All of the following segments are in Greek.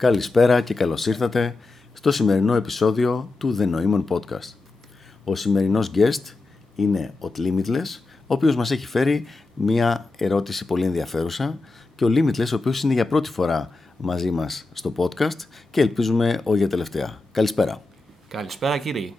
Καλησπέρα και καλώς ήρθατε στο σημερινό επεισόδιο του The Noemon Podcast. Ο σημερινός guest είναι ο Limitless, ο οποίος μας έχει φέρει μια ερώτηση πολύ ενδιαφέρουσα και ο Limitless, ο οποίος είναι για πρώτη φορά μαζί μας στο podcast και ελπίζουμε όχι για τελευταία. Καλησπέρα. Καλησπέρα κύριε.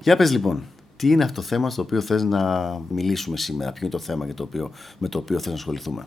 Για πες λοιπόν, τι είναι αυτό το θέμα στο οποίο θες να μιλήσουμε σήμερα, ποιο είναι το θέμα για το οποίο, με το οποίο θες να ασχοληθούμε;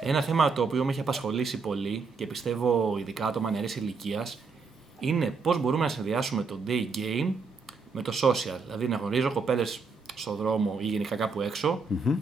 Ένα θέμα το οποίο με έχει απασχολήσει πολύ και πιστεύω ειδικά άτομα νεαρής ηλικίας είναι πώς μπορούμε να συνδυάσουμε το day game με το social. Δηλαδή να γνωρίζω κοπέλες στον δρόμο ή γενικά κάπου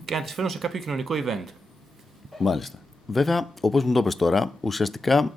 και να τις φέρνω σε κάποιο κοινωνικό event. Μάλιστα. Βέβαια, όπως μου το είπες τώρα, ουσιαστικά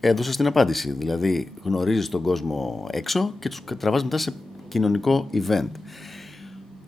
έδωσες την απάντηση. Δηλαδή, γνωρίζεις τον κόσμο έξω και τους τραβάς μετά σε κοινωνικό event.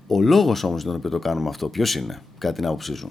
Ο λόγος όμως για τον οποίο το κάνουμε αυτό, ποιος είναι, κάτι την άποψή σου;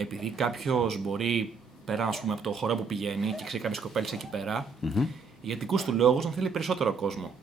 Επειδή κάποιος μπορεί πέρα ας πούμε, από το χώρο που πηγαίνει και ξέρει κάποιες κοπέλες εκεί πέρα, mm-hmm. για δικούς του λόγους να θέλει περισσότερο κόσμο.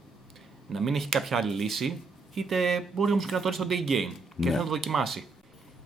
Να μην έχει κάποια άλλη λύση, είτε μπορεί όμως και να το έρθει στο day game και ναι. να το δοκιμάσει.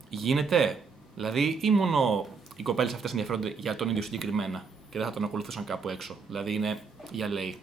Γίνεται, δηλαδή, ή μόνο οι κοπέλες αυτές ενδιαφέρονται για τον ίδιο συγκεκριμένα και δεν θα τον ακολουθούσαν κάπου έξω. Δηλαδή είναι για λέει.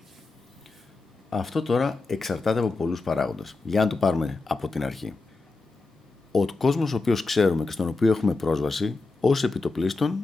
Αυτό τώρα εξαρτάται από πολλούς παράγοντες. Για να το πάρουμε από την αρχή. Ο κόσμος ο οποίος ξέρουμε και στον οποίο έχουμε πρόσβαση, ως επιτοπλίστων,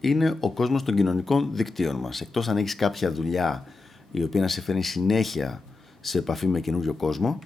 είναι ο κόσμος των κοινωνικών δικτύων μας. Εκτός αν έχεις κάποια δουλειά η οποία να σε φέρνει συνέχεια σε επαφή με καινούριο κόσμο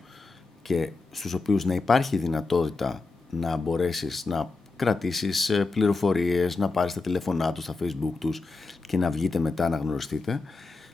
και στους οποίους να υπάρχει δυνατότητα να μπορέσεις να κρατήσεις ε, πληροφορίες, να πάρεις τα τηλέφωνά τους, τα facebook τους και να βγείτε μετά να γνωριστείτε.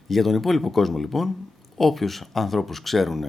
Για τον υπόλοιπο κόσμο λοιπόν, όποιους ανθρώπους ξέρουν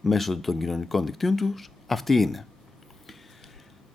μέσω των κοινωνικών δικτύων τους, αυτοί είναι.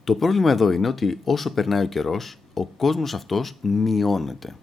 Το πρόβλημα εδώ είναι ότι όσο περνάει ο καιρός, ο κόσμος αυτός μειώνεται.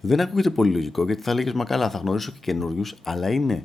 Δεν ακούγεται πολύ λογικό γιατί θα λέγες μα καλά θα γνωρίσω και καινούριους, αλλά είναι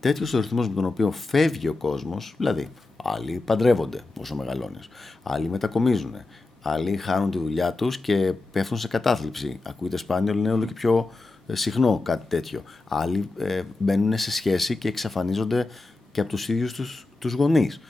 τέτοιος ο ρυθμός με τον οποίο φεύγει ο κόσμος, δηλαδή άλλοι παντρεύονται όσο μεγαλώνεις, άλλοι μετακομίζουν, άλλοι χάνουν τη δουλειά τους και πέφτουν σε κατάθλιψη. Ακούγεται σπάνιο, αλλά είναι όλο και πιο ε, συχνό κάτι τέτοιο. Άλλοι ε, μπαίνουν σε σχέση και εξαφανίζονται και από τους ίδιους τους γονείς.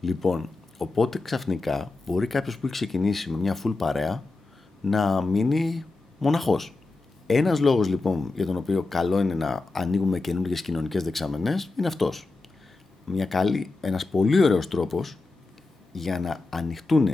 Λοιπόν, οπότε ξαφνικά μπορεί κάποιος που έχει ξεκινήσει με μια full παρέα να μείνει μοναχός. Ένας λόγος λοιπόν για τον οποίο καλό είναι να ανοίγουμε καινούργιες κοινωνικές δεξαμενές είναι αυτός. Ένας πολύ ωραίος τρόπος για να ανοιχτούν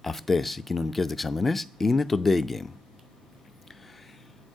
αυτές οι κοινωνικές δεξαμενές είναι το day game.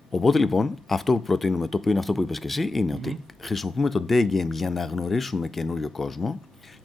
Οπότε λοιπόν, αυτό που προτείνουμε, το οποίο είναι αυτό που είπες και εσύ, είναι ότι χρησιμοποιούμε το day game για να γνωρίσουμε καινούριο κόσμο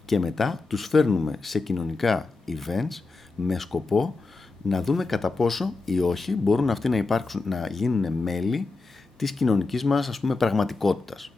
και μετά τους φέρνουμε σε κοινωνικά events με σκοπό να δούμε κατά πόσο ή όχι μπορούν αυτοί να υπάρξουν, να γίνουν μέλη της κοινωνικής μας ας πούμε πραγματικότητας.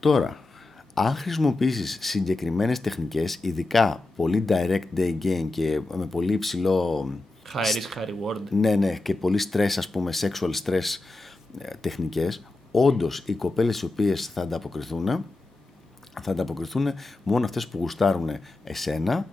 Τώρα, αν χρησιμοποιήσεις συγκεκριμένες τεχνικές, ειδικά πολύ direct day game και με πολύ υψηλό... High risk, high reward. Ναι, ναι, και πολύ stress, ας πούμε, sexual stress ε, τεχνικές, όντως οι κοπέλες οι οποίες θα ανταποκριθούν, θα ανταποκριθούν μόνο αυτές που γουστάρουν εσένα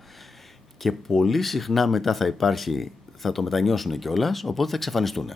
και πολύ συχνά μετά θα υπάρχει, θα το μετανιώσουν κιόλας, οπότε θα εξαφανιστούν.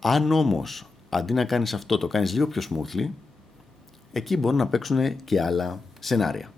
Αν όμως αντί να κάνεις αυτό το κάνεις λίγο πιο smoothly, εκεί μπορούν να παίξουν και άλλα σενάρια.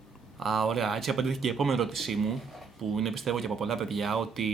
Α, ωραία. Έτσι απαντήθηκε η επόμενη ερώτησή μου, που είναι πιστεύω και από πολλά παιδιά, ότι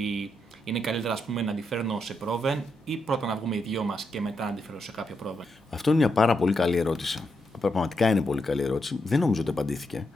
είναι καλύτερα ας πούμε, να αντιφέρνω σε πρόβεν ή πρώτα να βγούμε οι δυο μας και μετά να αντιφέρω σε κάποιο πρόβεν. Αυτό είναι μια πάρα πολύ καλή ερώτηση. Πραγματικά είναι πολύ καλή ερώτηση. Δεν νομίζω ότι απαντήθηκε.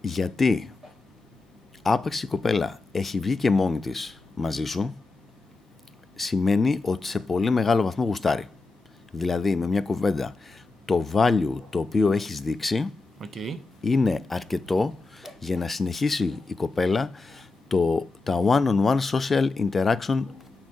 Γιατί άπαξ η κοπέλα έχει βγει και μόνη της μαζί σου, σημαίνει ότι σε πολύ μεγάλο βαθμό γουστάρει. Δηλαδή, με μια κουβέντα, το value το οποίο έχεις δείξει okay. είναι αρκετό για να συνεχίσει η κοπέλα το, τα one-on-one social interaction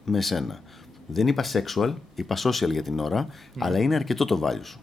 με σένα. Δεν είπα sexual, είπα social για την ώρα, ναι. αλλά είναι αρκετό το value σου.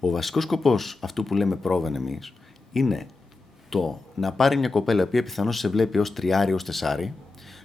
Ο βασικός σκοπός αυτού που λέμε πρόβεν εμείς είναι το να πάρει μια κοπέλα η οποία πιθανώς σε βλέπει ως τριάρι, ως τεσάρι,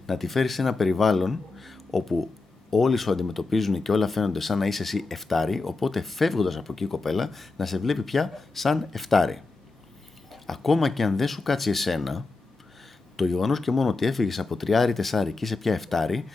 να τη φέρει σε ένα περιβάλλον όπου όλοι σου αντιμετωπίζουν και όλα φαίνονται σαν να είσαι εσύ εφτάρι, οπότε φεύγοντας από εκεί η κοπέλα να σε βλέπει πια σαν εφτάρι. Ακόμα και αν δεν σου κάτσει εσένα, το γεγονός και μόνο ότι έφυγες από τριάρι, τεσάρι και είσαι πια εφτάρι,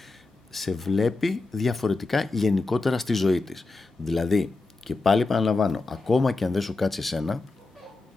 σε βλέπει διαφορετικά γενικότερα στη ζωή της. Δηλαδή, και πάλι επαναλαμβάνω, ακόμα και αν δεν σου κάτσει εσένα,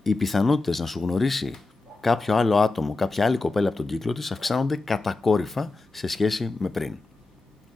οι πιθανότητες να σου γνωρίσει κάποιο άλλο άτομο, κάποια άλλη κοπέλα από τον κύκλο της αυξάνονται κατακόρυφα σε σχέση με πριν.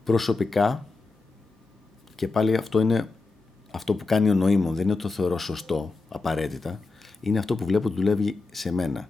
Προσωπικά, και πάλι αυτό είναι αυτό που κάνει ο νοήμων, δεν είναι το θεωρώ σωστό απαραίτητα, είναι αυτό που βλέπω ότι δουλεύει σε μένα.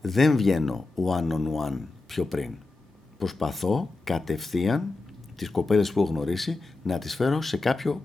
Δεν βγαίνω one on one πιο πριν. Προσπαθώ κατευθείαν τις κοπέλες που έχω γνωρίσει να τις φέρω σε κάποιο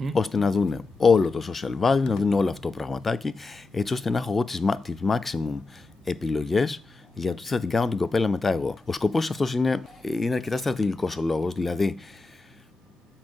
proven ώστε να δούνε όλο το social value, να δουν όλο αυτό το πραγματάκι, έτσι ώστε να έχω εγώ τις, τις maximum επιλογές για το τι θα την κάνω την κοπέλα μετά εγώ. Ο σκοπός αυτός είναι, είναι αρκετά στρατηγικός ο λόγος, δηλαδή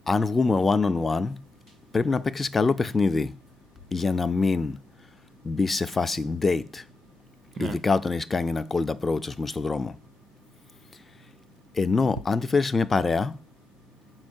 αν βγούμε one on one πρέπει να παίξεις καλό παιχνίδι για να μην μπει σε φάση date. Ναι. Ειδικά όταν έχεις κάνει ένα cold approach, ας πούμε, στον δρόμο. Ενώ αν τη φέρεις σε μια παρέα,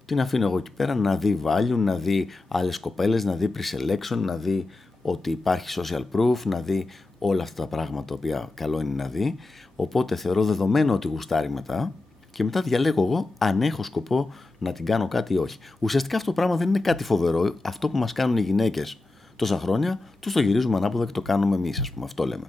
την αφήνω εγώ εκεί πέρα να δει value, να δει άλλες κοπέλες, να δει pre-selection, να δει ότι υπάρχει social proof, να δει όλα αυτά τα πράγματα τα οποία καλό είναι να δει. Οπότε θεωρώ δεδομένο ότι γουστάρει μετά και μετά διαλέγω εγώ αν έχω σκοπό να την κάνω κάτι ή όχι. Ουσιαστικά αυτό το πράγμα δεν είναι κάτι φοβερό. Αυτό που μας κάνουν οι γυναίκες τόσα χρόνια, τους το γυρίζουμε ανάποδα και το κάνουμε εμείς, ας πούμε. Αυτό λέμε.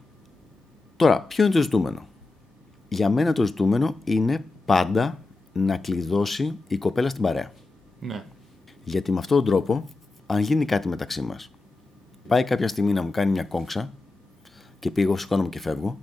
Τώρα, ποιο είναι το ζητούμενο; Για μένα το ζητούμενο είναι πάντα να κλειδώσει η κοπέλα στην παρέα. Ναι. Γιατί με αυτόν τον τρόπο, αν γίνει κάτι μεταξύ μας, πάει κάποια στιγμή να μου κάνει μια κόμξα και πήγω, σηκώνομαι και φεύγω,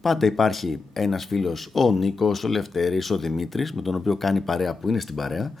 πάντα υπάρχει ένας φίλος, ο Νίκος, ο Λευτέρης, ο Δημήτρης, με τον οποίο κάνει παρέα που είναι στην παρέα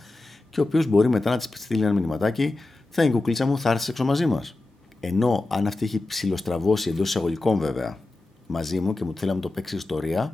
και ο οποίος μπορεί μετά να της στείλει ένα μηνυματάκι, θα είναι κουκλίτσα μου, θα έρθεις έξω μαζί μας. Ενώ αν αυτή έχει ψηλοστραβώσει εντός εισαγωγικών βέβαια μαζί μου και μου θέλει να μου το παίξει ιστορία,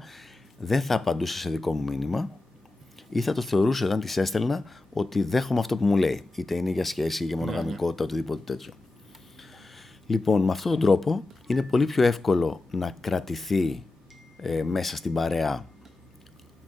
δεν θα απαντούσε σε δικό μου μήνυμα ή θα το θεωρούσε όταν της έστελνα ότι δέχομαι αυτό που μου λέει. Είτε είναι για σχέση, για μονογαμικότητα, οτιδήποτε τέτοιο. Λοιπόν, με αυτόν τον τρόπο είναι πολύ πιο εύκολο να κρατηθεί ε, μέσα στην παρέα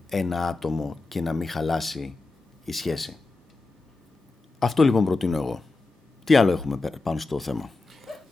ένα άτομο και να μην χαλάσει η σχέση. Αυτό λοιπόν προτείνω εγώ. Τι άλλο έχουμε πάνω στο θέμα;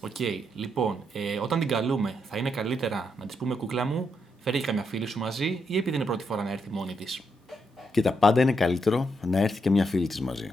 OK, okay, λοιπόν, ε, όταν την καλούμε, θα είναι καλύτερα να της πούμε κούκλα μου, φέρει καμιά φίλη σου μαζί ή επειδή είναι πρώτη φορά να έρθει μόνη της; Κοίτα, πάντα είναι καλύτερο να έρθει και μια φίλη της μαζί.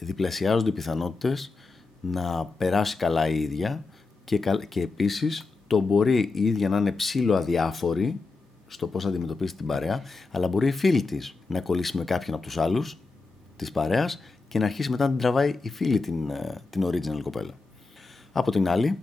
Διπλασιάζονται οι πιθανότητες να περάσει καλά η ίδια και, και επίσης το μπορεί η ίδια να είναι ψήλο αδιάφορη στο πώς θα αντιμετωπίσει την παρέα, αλλά μπορεί η φίλη της να κολλήσει με κάποιον από τους άλλους της παρέας και να αρχίσει μετά να την τραβάει η φίλη την, ε, την original κοπέλα. Από την άλλη,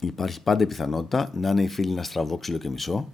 υπάρχει πάντα η πιθανότητα να είναι η φίλη να στραβώ ξύλο και μισό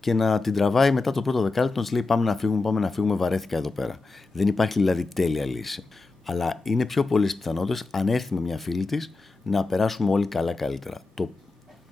και να την τραβάει μετά το πρώτο δεκάλεπτο να της λέει πάμε να φύγουμε, πάμε να φύγουμε, βαρέθηκα εδώ πέρα. Δεν υπάρχει δηλαδή τέλεια λύση. Αλλά είναι πιο πολλές πιθανότητες αν έρθει με μια φίλη της να περάσουμε όλοι καλά καλύτερα. Το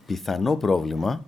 πιθανό πρόβλημα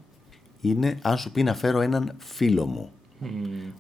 είναι αν σου πει να φέρω έναν φίλο μου.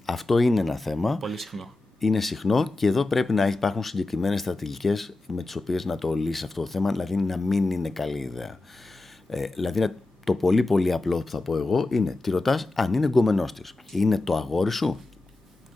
Αυτό είναι ένα θέμα. Πολύ συχνό είναι συχνό και εδώ πρέπει να υπάρχουν συγκεκριμένες στρατηγικές με τις οποίες να το λύσεις αυτό το θέμα, δηλαδή να μην είναι καλή ιδέα. Ε, δηλαδή το πολύ πολύ απλό που θα πω εγώ είναι τη ρωτάς αν είναι γκομενό της. Είναι το αγόρι σου;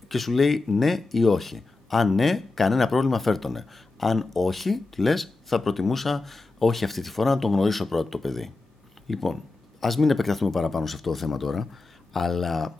Και σου λέει ναι ή όχι. Αν ναι, κανένα πρόβλημα φέρτονε. Αν όχι, λες, θα προτιμούσα όχι αυτή τη φορά να τον γνωρίσω πρώτο το παιδί. Λοιπόν, ας μην επεκταθούμε παραπάνω σε αυτό το θέμα τώρα, αλλά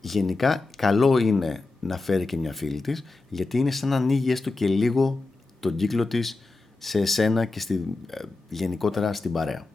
γενικά καλό είναι να φέρει και μια φίλη της γιατί είναι σαν να ανοίγει έστω και λίγο τον κύκλο της σε εσένα και στη, ε, γενικότερα στην παρέα.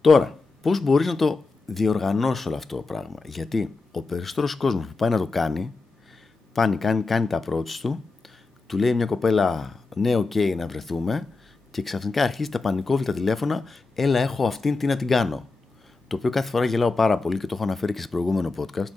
Τώρα, πώς μπορείς να το διοργανώσεις όλο αυτό το πράγμα; Γιατί ο περισσότερος κόσμος που πάει να το κάνει, πάνει, κάνει, κάνει τα approach του, του λέει μια κοπέλα ναι, OK, okay, να βρεθούμε και ξαφνικά αρχίζει τα πανικόβλητα τηλέφωνα, έλα έχω αυτήν τι να την κάνω. Το οποίο κάθε φορά γελάω πάρα πολύ και το έχω αναφέρει και σε προηγούμενο podcast,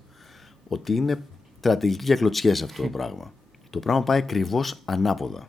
ότι είναι στρατηγική για κλωτσιές αυτό το πράγμα. Το πράγμα πάει ακριβώς ανάποδα.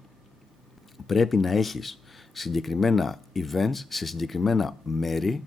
Πρέπει να έχεις συγκεκριμένα events σε συγκεκριμένα μέρη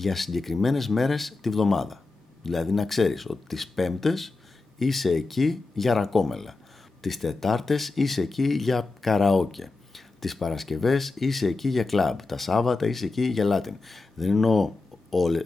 για συγκεκριμένες μέρες τη βδομάδα. Δηλαδή να ξέρεις ότι τις πέμπτες είσαι εκεί για ρακόμελα. Τις τετάρτες είσαι εκεί για καραόκε. Τις Παρασκευές είσαι εκεί για κλαμπ. Τα Σάββατα είσαι εκεί για Λάτιν. Δεν εννοώ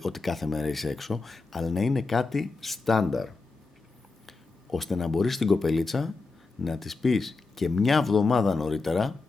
ότι κάθε μέρα είσαι έξω, αλλά να είναι κάτι στάνταρ ώστε να μπορείς την κοπελίτσα να της πεις και μια εβδομάδα νωρίτερα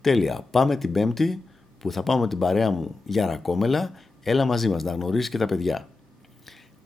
τέλεια, πάμε την πέμπτη που θα πάμε την παρέα μου για ρακόμελα, έλα μαζί μας να γνωρίσεις και τα παιδιά.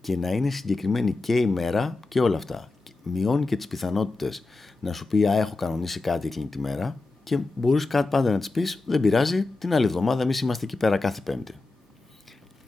Και να είναι συγκεκριμένη και η μέρα και όλα αυτά. Μειώνει και τις πιθανότητες να σου πει «Α, έχω κανονίσει κάτι εκείνη τη μέρα» και μπορείς κάτι πάντα να της πεις «Δεν πειράζει, την άλλη εβδομάδα εμείς είμαστε εκεί πέρα κάθε πέμπτη».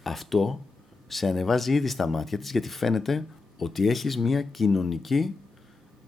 Αυτό σε ανεβάζει ήδη στα μάτια της γιατί φαίνεται ότι έχεις μια κοινωνική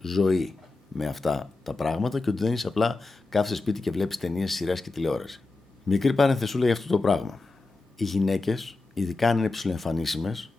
ζωή με αυτά τα πράγματα και ότι δεν είσαι απλά κάθεσαι σπίτι και βλέπεις ταινίες, σειρές και τηλεόραση. Μικρή παρενθεσούλα για αυτό το πράγμα. Οι γυναίκες, ειδικά αν είναι ψηλοεμφανίσιμες,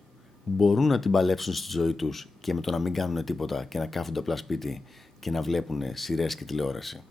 μπορούν να την παλέψουν στη ζωή τους και με το να μην κάνουν τίποτα και να κάθονται απλά σπίτι και να βλέπουν σειρές και τηλεόραση.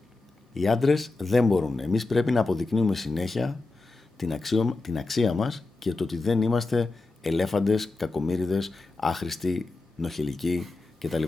Οι άντρες δεν μπορούν. Εμείς πρέπει να αποδεικνύουμε συνέχεια την αξία, την αξία μας και το ότι δεν είμαστε ελέφαντες, κακομοίρηδες, άχρηστοι, νωχελικοί κτλ.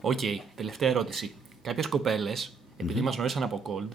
OK, okay, τελευταία ερώτηση. Κάποιες κοπέλες, επειδή mm-hmm. μας γνώρισαν από cold,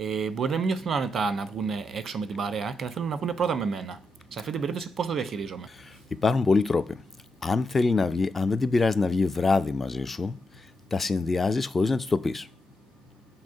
ε, μπορεί να μην νιώθουν άνετα να βγουν έξω με την παρέα και να θέλουν να βγουν πρώτα με μένα. Σε αυτή την περίπτωση, πώς το διαχειρίζομαι; Υπάρχουν πολλοί τρόποι. Αν θέλει να βγει, αν δεν την πειράζει να βγει βράδυ μαζί σου, τα συνδυάζεις χωρίς να της το πεις.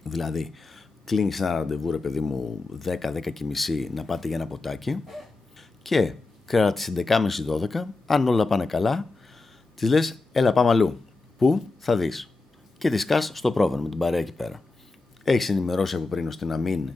Δηλαδή, κλείνεις ένα ραντεβού, ρε παιδί μου, 10-10 και μισή να πάτε για ένα ποτάκι και κράτα τις 11.30-12, αν όλα πάνε καλά, της λες, έλα πάμε αλλού. Πού; Θα δεις. Και τη σκάς στο πρόβλημα με την παρέα εκεί πέρα. Έχεις ενημερώσει από πριν ώστε να μην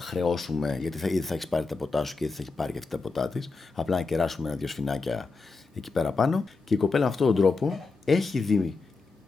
χρεώσουμε, γιατί θα, ήδη θα έχεις πάρει τα ποτά σου και ήδη θα έχει πάρει και αυτή τα ποτά της. Απλά να κεράσουμε ένα-δυο σφινάκια εκεί πέρα πάνω. Και η κοπέλα με αυτόν τον τρόπο έχει δει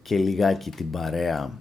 και λιγάκι την παρέα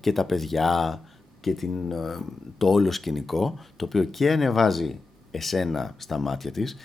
και τα παιδιά και την, ε, το όλο σκηνικό, το οποίο και ανεβάζει εσένα στα μάτια της,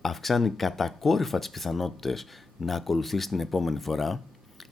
αυξάνει κατακόρυφα τις πιθανότητες να ακολουθήσει την επόμενη φορά,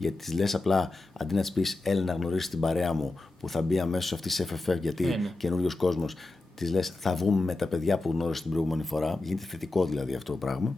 γιατί τη λες απλά αντί να τη πεις Έλα να γνωρίσεις την παρέα μου που θα μπει αμέσως αυτή σε FFF γιατί yeah, ναι. καινούριος κόσμος, τη λες θα βγούμε με τα παιδιά που γνώρισε την προηγούμενη φορά. Γίνεται θετικό δηλαδή αυτό το πράγμα.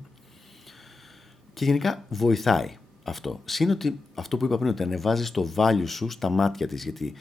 Και γενικά βοηθάει αυτό. Συν ότι αυτό που είπα πριν, ότι ανεβάζεις το value σου στα μάτια της, γιατί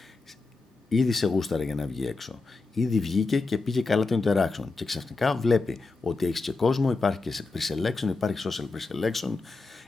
ήδη σε γούσταρε για να βγει έξω. Ήδη βγήκε και πήγε καλά το interaction. Και ξαφνικά βλέπει ότι έχεις και κόσμο, υπάρχει και pre-selection, υπάρχει social pre-selection,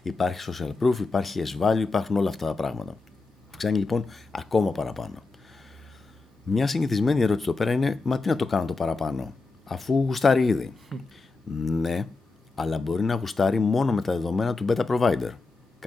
υπάρχει social proof, υπάρχει S value, υπάρχουν όλα αυτά τα πράγματα. Ξάνει λοιπόν ακόμα παραπάνω. Μια συνηθισμένη ερώτηση εδώ πέρα είναι: Μα τι να το κάνω το παραπάνω, αφού γουστάρει ήδη. ναι, αλλά μπορεί να γουστάρει μόνο με τα δεδομένα του beta provider.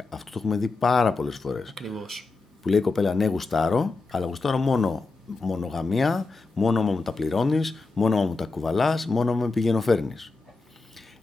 Αυτό το έχουμε δει πάρα πολλές φορές. Ακριβώς. Που λέει η κοπέλα: Ναι, γουστάρω, αλλά γουστάρω μόνο μονογαμία, μόνο μου τα πληρώνεις, μόνο μου τα κουβαλάς, μόνο με πηγαίνω φέρνεις.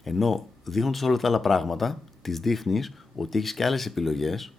Ενώ δείχνοντας όλα τα άλλα πράγματα, τη δείχνεις ότι έχεις και άλλες επιλογές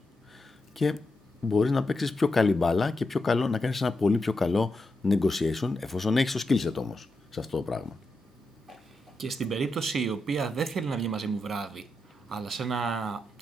και μπορείς να παίξεις πιο καλή μπάλα και πιο καλό, να κάνεις ένα πολύ πιο καλό negotiation, εφόσον έχεις το skill set όμως σε αυτό το πράγμα. Και στην περίπτωση η οποία δεν θέλει να βγει μαζί μου βράδυ, αλλά σε ένα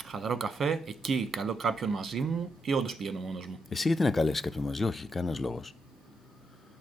χαλαρό καφέ, εκεί καλώ κάποιον μαζί μου ή όντως πηγαίνω μόνος μου. Εσύ γιατί να καλέσεις κάποιον μαζί, Όχι, κανένας λόγος.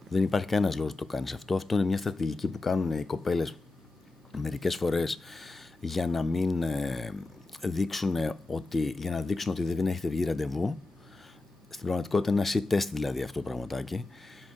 Δεν υπάρχει κανένας λόγος να το κάνεις αυτό. Αυτό είναι μια στρατηγική που κάνουν οι κοπέλες μερικές φορές για να μην ε, δείξουν ότι, για να δείξουν ότι δεν έχετε βγει ραντεβού. Στην πραγματικότητα είναι ένα C-test δηλαδή αυτό το πραγματάκι.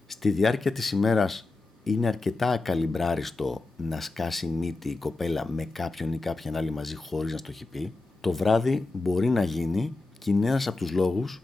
Στη διάρκεια της ημέρας είναι αρκετά ακαλυμπράριστο να σκάσει μύτη η κοπέλα με κάποιον ή κάποιαν άλλη μαζί χωρίς να στο έχει πει. Το βράδυ μπορεί να γίνει και είναι ένας από τους λόγους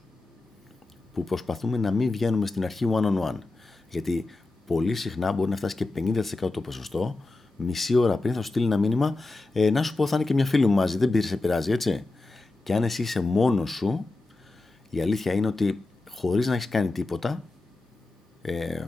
που προσπαθούμε να μην βγαίνουμε στην αρχή one-on-one. Γιατί πολύ συχνά μπορεί να φτάσει και 50% το ποσοστό μισή ώρα πριν θα σου στείλει ένα μήνυμα ε, να σου πω θα είναι και μια φίλη μου μαζί, δεν πήρε σε πειράζει έτσι. Και αν εσύ είσαι μόνος σου, η αλήθεια είναι ότι χωρίς να έχεις κάνει τίποτα, ε,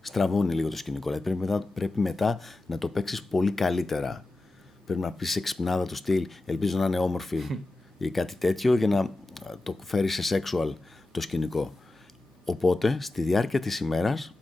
στραβώνει λίγο το σκηνικό. Δηλαδή πρέπει μετά, πρέπει μετά να το παίξεις πολύ καλύτερα. Πρέπει να πεις εξυπνάδα του στυλ, ελπίζω να είναι όμορφη ή κάτι τέτοιο για να το φέρεις σε sexual το σκηνικό. Οπότε, στη διάρκεια της ημέρας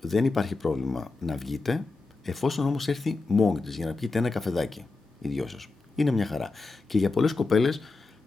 δεν υπάρχει πρόβλημα να βγείτε εφόσον όμως έρθει μόνη της για να πιείτε ένα καφεδάκι, οι δυο σας. Είναι μια χαρά. Και για πολλές κοπέλες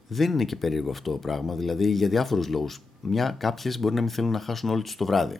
δεν είναι και περίεργο αυτό το πράγμα, δηλαδή για διάφορους λόγους. Κάποιες μπορεί να μην θέλουν να χάσουν όλη τους το βράδυ.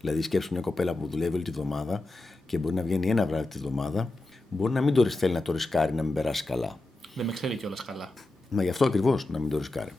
Δηλαδή, σκέψου μια κοπέλα που δουλεύει όλη τη βδομάδα και μπορεί να βγαίνει ένα βράδυ τη βδομάδα, μπορεί να μην το θέλει να το ρισκάρει, να μην περάσει καλά. Δεν με ξέρει κιόλας καλά. Μα γι' αυτό ακριβώς να μην το ρισκάρει.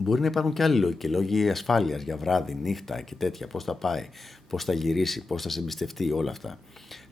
Μπορεί να υπάρχουν και άλλοι λόγοι και λόγοι ασφάλειας για βράδυ, νύχτα και τέτοια. Πώς θα πάει, πώς θα γυρίσει, πώς θα σε εμπιστευτεί, όλα αυτά.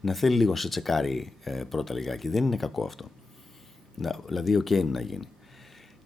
Να θέλει λίγο να σε τσεκάρει ε, πρώτα λιγάκι. Δεν είναι κακό αυτό. Να, δηλαδή, OK είναι να γίνει.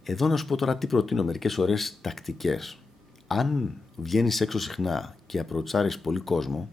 Εδώ να σου πω τώρα τι προτείνω, μερικές ωραίες τακτικές. Αν βγαίνεις έξω συχνά και απροτσάρεις πολύ κόσμο,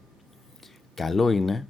καλό είναι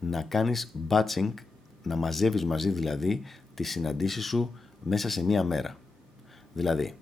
να κάνεις batching, να μαζεύεις μαζί δηλαδή τις συναντήσεις σου μέσα σε μία μέρα. Δηλαδή,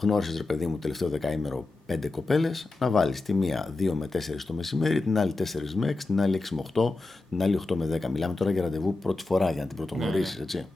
γνώρισες ρε παιδί μου τελευταίο δεκαήμερο πέντε κοπέλες, να βάλεις τη μία 2 με 4 το μεσημέρι, την άλλη 4 με 6, την άλλη 6 με 8, την άλλη 8 με 10. Μιλάμε τώρα για ραντεβού πρώτη φορά για να την πρωτογνωρίσεις, ναι. έτσι.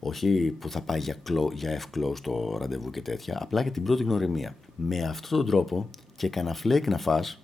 Όχι που θα πάει για, clo- για F-close το ραντεβού και τέτοια, απλά για την πρώτη γνωριμία. Με αυτόν τον τρόπο και κανένα φλέκ να φας,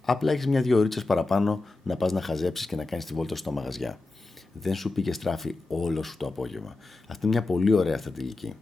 απλά έχεις μια-δυο ώρε παραπάνω να πας να χαζέψεις και να κάνεις τη βόλτα στο μαγαζιά. Δεν σου πήγε στράφη όλο σου το απόγευμα. Αυτή είναι μια πολύ ωραία στρατηγική.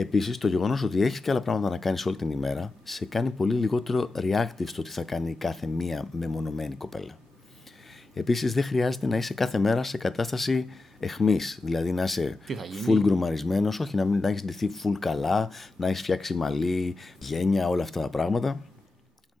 Επίσης, το γεγονός ότι έχεις και άλλα πράγματα να κάνεις όλη την ημέρα σε κάνει πολύ λιγότερο reactive στο τι θα κάνει κάθε μία μεμονωμένη κοπέλα. Επίσης, δεν χρειάζεται να είσαι κάθε μέρα σε κατάσταση εχμής. Δηλαδή να είσαι Τι θα γίνει; full γκρουμαρισμένος, όχι να, μην, να έχεις ντυθεί full καλά, να έχεις φτιάξει μαλλί, γένια, όλα αυτά τα πράγματα.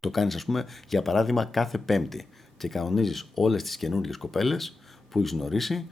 Το κάνεις, ας πούμε, για παράδειγμα, κάθε Πέμπτη και κανονίζεις όλες τις καινούργιε κοπέλες που έχεις γνωρίσει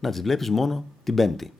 να τις βλέπεις μόνο την Πέμπτη.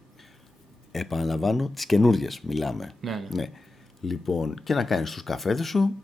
Επαναλαμβάνω, τις καινούργιε μιλάμε. Ναι, ναι. Λοιπόν, και να κάνεις τους καφέδες σου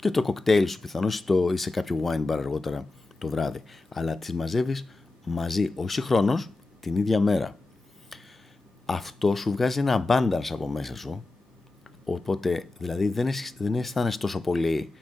και το κοκτέιλ σου πιθανώς ή σε κάποιο wine bar αργότερα το βράδυ. Αλλά τις μαζεύεις μαζί, όχι συγχρόνω, την ίδια μέρα. Αυτό σου βγάζει ένα abundance από μέσα σου. Οπότε, δηλαδή, δεν, αισθ- δεν αισθάνεσαι τόσο πολύ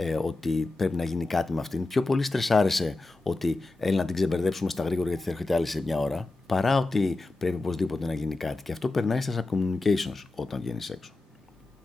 ε, ότι πρέπει να γίνει κάτι με αυτήν. Πιο πολύ στρεσάρεσαι ότι έλα να την ξεμπερδέψουμε στα γρήγορα γιατί θα έρχεται άλλη σε μια ώρα, παρά ότι πρέπει οπωσδήποτε να γίνει κάτι. Και αυτό περνάει στα communications όταν βγαίνεις έξω.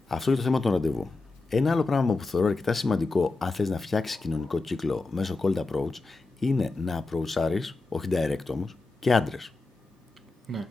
Αυτό για το θέμα των ραντεβού. Ένα άλλο πράγμα που θεωρώ αρκετά σημαντικό αν θες να φτιάξεις κοινωνικό κύκλο μέσω cold approach είναι να approachάρεις, όχι direct όμως, και άντρες. ναι.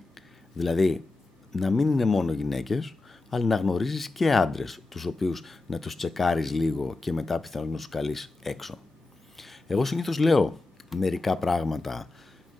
Δηλαδή, να μην είναι μόνο γυναίκες, αλλά να γνωρίζεις και άντρες, τους οποίους να τους τσεκάρεις λίγο και μετά πιθανόν να τους καλείς έξω. Εγώ συνήθως λέω μερικά πράγματα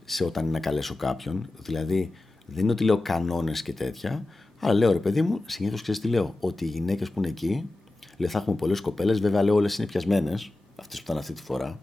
σε όταν είναι να καλέσω κάποιον, δηλαδή δεν είναι ότι λέω κανόνες και τέτοια, αλλά λέω ρε παιδί μου, συνήθως ξέρεις τι λέω, ότι οι γυναίκες που είναι εκεί, λέω θα έχουμε πολλές κοπέλες, βέβαια λέω όλες είναι πιασμένες, αυτές που ήταν αυτή τη φορά,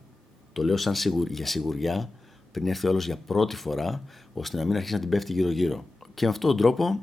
το λέω σαν σιγουρ, για σιγουριά, πριν έρθει όλος για πρώτη φορά, ώστε να μην αρχίσει να την πέφτει γύρω-γύρω. Και με αυτόν τον τρόπο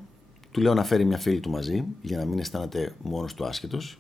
του λέω να φέρει μια φίλη του μαζί, για να μην αισθάνεται μόνος του άσχετος.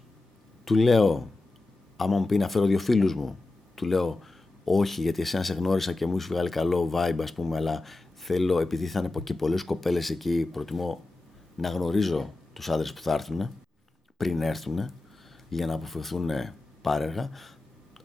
Του λέω, άμα μου πει να φέρω δύο φίλους μου, του λέω όχι γιατί εσένα σε γνώρισα και μου είσαι βγάλει καλό vibe ας πούμε, αλλά θέλω επειδή θα είναι και πολλές κοπέλες εκεί, προτιμώ να γνωρίζω τους άντρες που θα έρθουν πριν έρθουν για να αποφευθούν πάρεργα.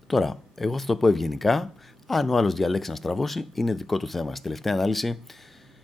Τώρα, εγώ θα το πω ευγενικά. Αν ο άλλος διαλέξει να στραβώσει, είναι δικό του θέμα. Στη τελευταία ανάλυση,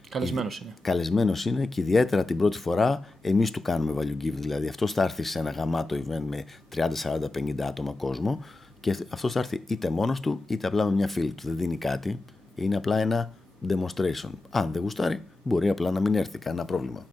Καλεσμένος είναι. καλεσμένος είναι και ιδιαίτερα την πρώτη φορά εμείς του κάνουμε value give. Δηλαδή, αυτό θα έρθει σε ένα γαμάτο event με 30, 40, 50 άτομα κόσμο και αυτό θα έρθει είτε μόνος του είτε απλά με μια φίλη του. Δεν δίνει κάτι. Είναι απλά ένα demonstration. Αν δεν γουστάρει, μπορεί απλά να μην έρθει. Κανένα πρόβλημα.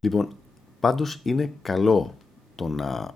Λοιπόν, πάντως είναι καλό το να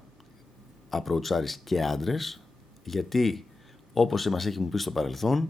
απροουτσάρεις και άντρες, γιατί όπως μας έχει μου πει στο παρελθόν,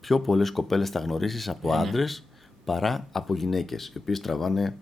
πιο πολλές κοπέλες θα γνωρίσεις από άντρες παρά από γυναίκες, οι οποίες τραβάνε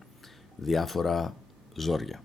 διάφορα ζόρια.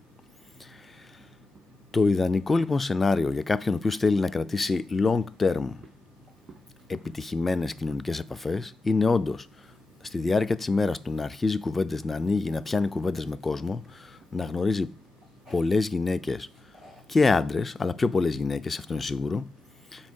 Το ιδανικό λοιπόν σενάριο για κάποιον ο οποίος θέλει να κρατήσει long term επιτυχημένες κοινωνικές επαφές είναι όντως στη διάρκεια της ημέρας του να αρχίζει κουβέντες, να ανοίγει, να πιάνει κουβέντες με κόσμο, να γνωρίζει πολλές γυναίκες και άντρες, αλλά πιο πολλές γυναίκες, αυτό είναι σίγουρο,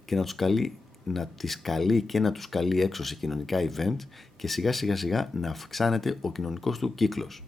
και να, τους καλεί, να τις καλεί και να τους καλεί έξω σε κοινωνικά event και σιγά σιγά σιγά να αυξάνεται ο κοινωνικός του κύκλος.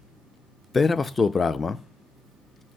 Πέρα από αυτό το πράγμα,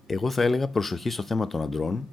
εγώ θα έλεγα προσοχή στο θέμα των αντρών,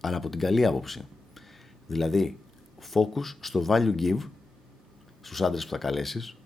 αλλά από την καλή άποψη. Δηλαδή, focus στο value give στους άντρες που θα καλέσεις,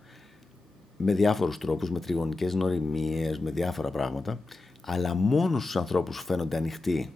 με διάφορους τρόπους, με τριγωνικές νοημίες, με διάφορα πράγματα, αλλά μόνο στους ανθρώπους που φαίνονται ανοιχτοί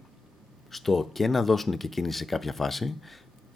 στο και να δώσουν και εκείνοι σε κάποια φάση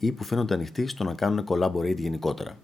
ή που φαίνονται ανοιχτοί στο να κάνουν collaborate γενικότερα.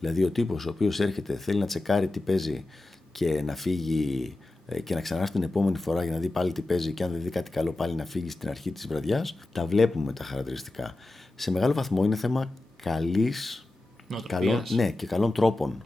Δηλαδή ο τύπος ο οποίος έρχεται θέλει να τσεκάρει τι παίζει και να φύγει ε, και να ξανάρθει την επόμενη φορά για να δει πάλι τι παίζει και αν δεν δει κάτι καλό πάλι να φύγει στην αρχή της βραδιάς, τα βλέπουμε τα χαρακτηριστικά. Σε μεγάλο βαθμό είναι θέμα καλής, Νοοτροπίας. καλών, ναι, και καλών τρόπων.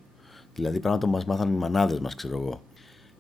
Δηλαδή πράγματα που μας μάθανε οι μανάδες μας, ξέρω εγώ.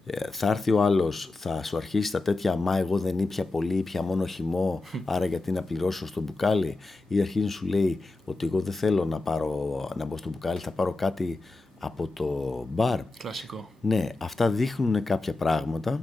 Ε, θα έρθει ο άλλος, θα σου αρχίσει τα τέτοια Μα εγώ δεν ήπια πολύ, ήπια μόνο χυμό, άρα γιατί να πληρώσω στο μπουκάλι. Ή αρχίζει να σου λέει ότι εγώ δεν θέλω να, πάρω, να μπω στο μπουκάλι, θα πάρω κάτι από το μπαρ. Κλασικό. Ναι, αυτά δείχνουν κάποια πράγματα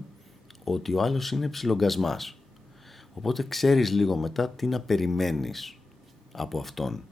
ότι ο άλλος είναι ψιλογκασμάς. Οπότε ξέρεις λίγο μετά τι να περιμένεις από αυτόν.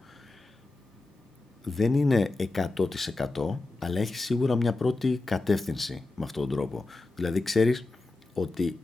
Δεν είναι 100% αλλά έχει σίγουρα μια πρώτη κατεύθυνση με αυτόν τον τρόπο. Δηλαδή ξέρεις ότι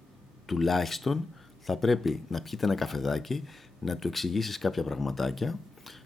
τουλάχιστον θα πρέπει να πιείτε ένα καφεδάκι, να του εξηγήσεις κάποια πραγματάκια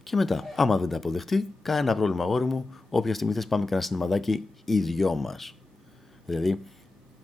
Και μετά, άμα δεν τα αποδεχτεί, κανένα πρόβλημα, αγόρι μου. Όποια στιγμή θες, πάμε κανένα σινεμαδάκι οι δυο μας. Δηλαδή,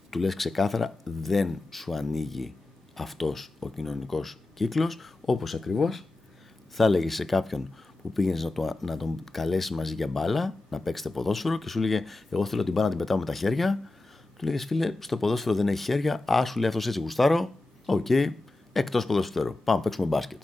του λες ξεκάθαρα, δεν σου ανοίγει αυτός ο κοινωνικός κύκλος, όπως ακριβώς θα έλεγε σε κάποιον που πήγαινε να, το, να τον καλέσεις μαζί για μπάλα, να παίξετε ποδόσφαιρο και σου λέγε: Εγώ θέλω την μπάλα να την πετάω με τα χέρια. Του λέγες: Φίλε, στο ποδόσφαιρο δεν έχει χέρια. Α, σου λέει αυτός έτσι γουστάρω. OK, okay. εκτός ποδοσφαίρου. Πάμε να παίξουμε μπάσκετ.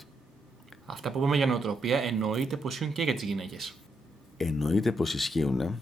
Αυτά που είπαμε για νοοτροπία εννοείται πως ισχύουν και για τις γυναίκες. Εννοείται πως ισχύουν,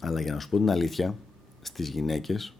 αλλά για να σου πω την αλήθεια, στις γυναίκες,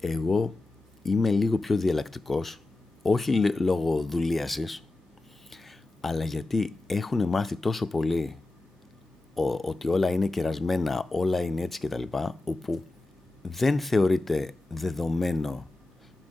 εγώ είμαι λίγο πιο διαλλακτικός, όχι λόγω δουλείασης, αλλά γιατί έχουν μάθει τόσο πολύ ότι όλα είναι κερασμένα, όλα είναι έτσι και τα λοιπά, όπου δεν θεωρείται δεδομένο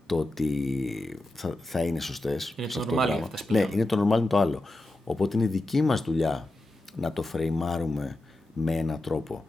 το ότι θα, θα είναι σωστές. Είναι το normal αυτές Ναι, είναι το normal το άλλο. Οπότε είναι δική μας δουλειά να το φρεϊμάρουμε με έναν τρόπο.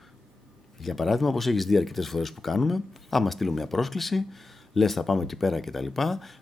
Για παράδειγμα, όπως έχεις δει αρκετές φορές που κάνουμε, άμα στείλουμε μια πρόσκληση, λες θα πάμε εκεί πέρα κτλ.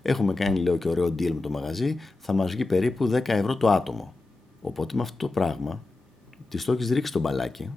Έχουμε κάνει λέω και ωραίο deal με το μαγαζί, θα μας βγει περίπου 10 ευρώ το άτομο. Οπότε με αυτό το πράγμα τη το έχεις ρίξει το μπαλάκι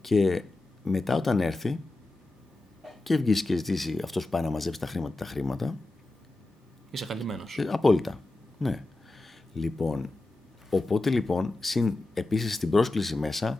και μετά όταν έρθει και βγεις και ζητήσει αυτός που πάει να μαζέψει τα χρήματα τα χρήματα. Είσαι καλυμμένος. Ε, απόλυτα. Ναι. Λοιπόν, οπότε λοιπόν, συν, επίσης στην πρόσκληση μέσα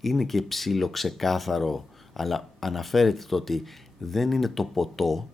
είναι και ξεκάθαρο, αλλά αναφέρεται το ότι δεν είναι το ποτό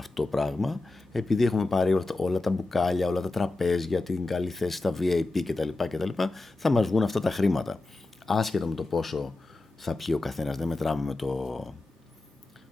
αυτό το πράγμα, επειδή έχουμε πάρει όλα τα μπουκάλια, όλα τα τραπέζια, την καλή θέση στα VIP κτλ. κτλ θα μας βγουν αυτά τα χρήματα. Άσχετο με το πόσο θα πιει ο καθένας, δεν μετράμε με το,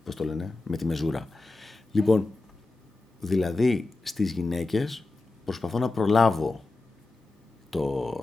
πώς το λένε, με τη μεζούρα. Λοιπόν, δηλαδή στις γυναίκες προσπαθώ να προλάβω το...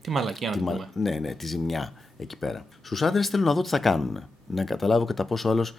Τη μαλακία να πούμε. Ναι, ναι, τη ζημιά εκεί πέρα. Στους άντρες θέλω να δω τι θα κάνουν. Να καταλάβω κατά πόσο άλλος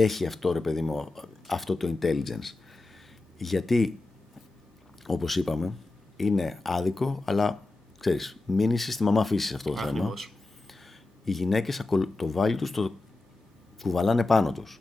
έχει αυτό ρε παιδί μου, αυτό το intelligence. Γιατί, όπως είπαμε, είναι άδικο, αλλά ξέρεις, μήνυση στη μαμά φύσης αυτό το θέμα. Οι γυναίκες το βάλει τους το κουβαλάνε πάνω τους.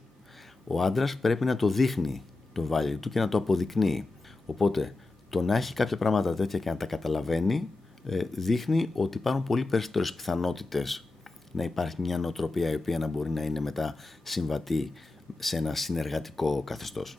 Ο άντρας πρέπει να το δείχνει το βάλει του και να το αποδεικνύει. Οπότε το να έχει κάποια πράγματα τέτοια και να τα καταλαβαίνει ε, δείχνει ότι υπάρχουν πολύ περισσότερες πιθανότητες να υπάρχει μια νοοτροπία η οποία να μπορεί να είναι μετά συμβατή σε ένα συνεργατικό καθεστώς.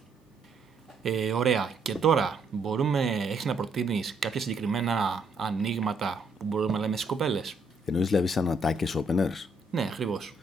Ε, ωραία. Και τώρα μπορούμε, έχεις να προτείνεις κάποια συγκεκριμένα ανοίγματα που μπορούμε να λέμε στις κοπέλες; Εννοείς δηλαδή σαν ατάκες openers; Ναι, ακριβώς.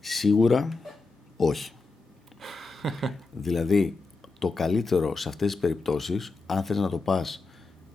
Σίγουρα όχι. δηλαδή το καλύτερο σε αυτές τις περιπτώσεις, αν θες να το πας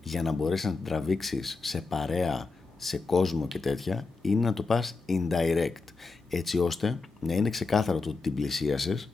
για να μπορέσεις να την τραβήξεις σε παρέα σε κόσμο και τέτοια είναι να το πας indirect έτσι ώστε να είναι ξεκάθαρο το ότι την πλησίασες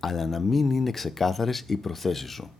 αλλά να μην είναι ξεκάθαρες οι προθέσεις σου.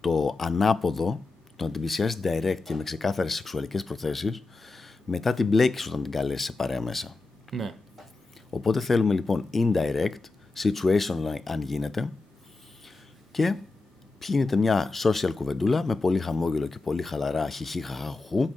Το ανάποδο, το να την πλησιάσεις direct και με ξεκάθαρες σεξουαλικές προθέσεις μετά την μπλέκεις όταν την καλέσεις σε παρέα μέσα. Ναι. Οπότε θέλουμε λοιπόν indirect, situational αν γίνεται και γίνεται μια social κουβεντούλα με πολύ χαμόγελο και πολύ χαλαρά χιχί χαχαχού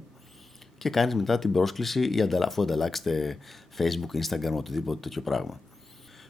και κάνεις μετά την πρόσκληση ή αφού ανταλλάξετε facebook, instagram, οτιδήποτε τέτοιο πράγμα.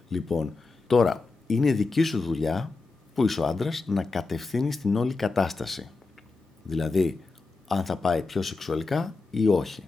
Λοιπόν, τώρα είναι δική σου δουλειά που είσαι ο άντρας να κατευθύνεις την όλη κατάσταση. Δηλαδή, αν θα πάει πιο σεξουαλικά ή όχι.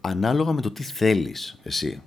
Ανάλογα με το τι θέλεις εσύ.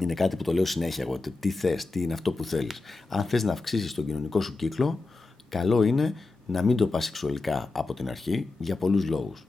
Είναι κάτι που το λέω συνέχεια εγώ. Τι θες, τι είναι αυτό που θέλεις. Αν θες να αυξήσεις τον κοινωνικό σου κύκλο, καλό είναι να μην το πας σεξουαλικά από την αρχή για πολλούς λόγους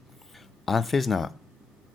αν θες να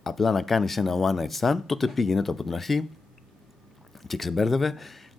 απλά να κάνεις ένα one night stand, τότε πήγαινε το από την αρχή και ξεμπέρδευε,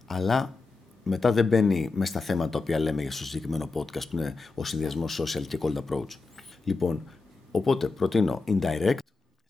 αλλά μετά δεν μπαίνει μες στα θέματα τα οποία λέμε για στο συγκεκριμένο podcast που είναι ο συνδυασμός social και cold approach. Λοιπόν, οπότε προτείνω indirect,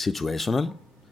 situational,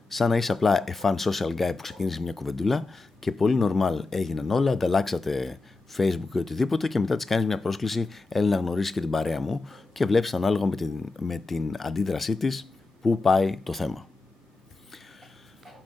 σαν να είσαι απλά a fun social guy που ξεκίνησε μια κουβεντούλα και πολύ normal έγιναν όλα, ανταλλάξατε facebook και οτιδήποτε και μετά της κάνεις μια πρόσκληση, έλα να γνωρίσεις και την παρέα μου και βλέπεις ανάλογα με την, με την αντίδρασή της πού πάει το θέμα.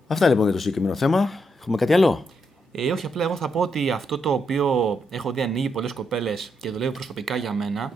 Αυτά λοιπόν για το συγκεκριμένο θέμα. Έχουμε κάτι άλλο; Ε, όχι, απλά εγώ θα πω ότι αυτό το οποίο έχω δει ανοίγει πολλές κοπέλες και δουλεύει προσωπικά για μενα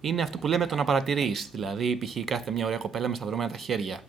είναι αυτό που λέμε το να παρατηρείς. Δηλαδή, π.χ. κάθε μια ωραία κοπέλα με σταυρωμένα τα χέρια.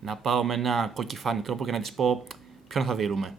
Να πάω με ένα κοκκιφάνι τρόπο και να της πω ποιον θα δίνουμε.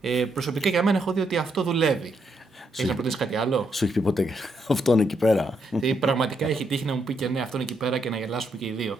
Ε, προσωπικά για μένα έχω δει ότι αυτό δουλεύει. Έχεις να προτείνεις κάτι άλλο; Σου έχει πει ποτέ αυτόν εκεί πέρα. Ή πραγματικά έχει τύχει να μου πει και ναι, αυτόν εκεί πέρα και να γελάσουμε και οι δύο.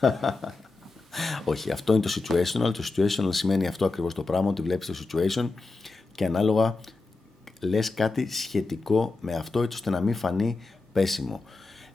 Όχι, αυτό είναι το situational. Το situational σημαίνει αυτό ακριβώς το πράγμα, ότι βλέπεις το situation και ανάλογα λες κάτι σχετικό με αυτό έτσι ώστε να μην φανεί πέσιμο.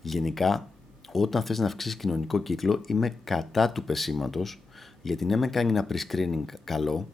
Γενικά, όταν θες να αυξήσεις κοινωνικό κύκλο, είμαι κατά του πεσήματος, γιατί ναι με κάνει ένα pre-screening καλό,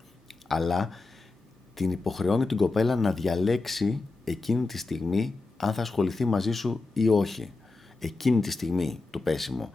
αλλά την υποχρεώνει την κοπέλα να διαλέξει εκείνη τη στιγμή αν θα ασχοληθεί μαζί σου ή όχι. Εκείνη τη στιγμή το πέσιμο.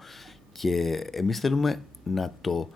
Και εμείς θέλουμε να το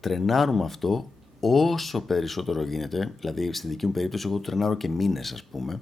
τρενάρουμε αυτό όσο περισσότερο γίνεται, δηλαδή στη δική μου περίπτωση εγώ το τρενάρω και μήνες ας πούμε,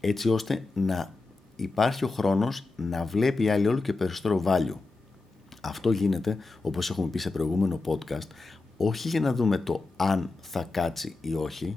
έτσι ώστε να υπάρχει ο χρόνος να βλέπει η άλλη όλο και περισσότερο value. Αυτό γίνεται, όπως έχουμε πει σε προηγούμενο podcast, όχι για να δούμε το αν θα κάτσει ή όχι,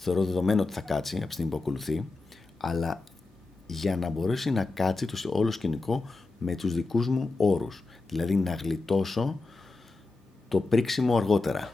θεωρώ δεδομένο ότι θα κάτσει από τη στιγμή που ακολουθεί, αλλά για να μπορέσει να κάτσει το όλο σκηνικό με τους δικούς μου όρους. Δηλαδή να γλιτώσω το πρίξιμο αργότερα.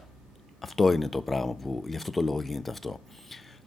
Αυτό είναι το πράγμα που γι' αυτό το λόγο γίνεται αυτό.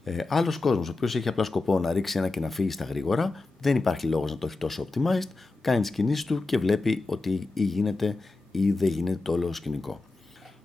Ε, Άλλος κόσμος, ο οποίος έχει απλά σκοπό να ρίξει ένα και να φύγει στα γρήγορα, δεν υπάρχει λόγος να το έχει τόσο optimized. Κάνει τις κινήσεις του και βλέπει ότι ή γίνεται ή δεν γίνεται το όλο σκηνικό.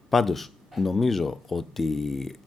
Πάντως, νομίζω ότι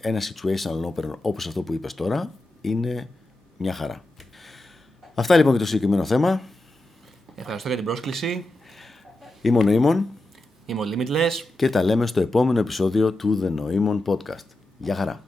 ένα situational opener όπως αυτό που είπες τώρα είναι μια χαρά. Αυτά λοιπόν για το συγκεκριμένο θέμα. Ευχαριστώ για την πρόσκληση. Είμαι ο Νοήμων Είμαι ο Limitless. και τα λέμε στο επόμενο επεισόδιο του The Noemon Podcast. Γεια χαρά.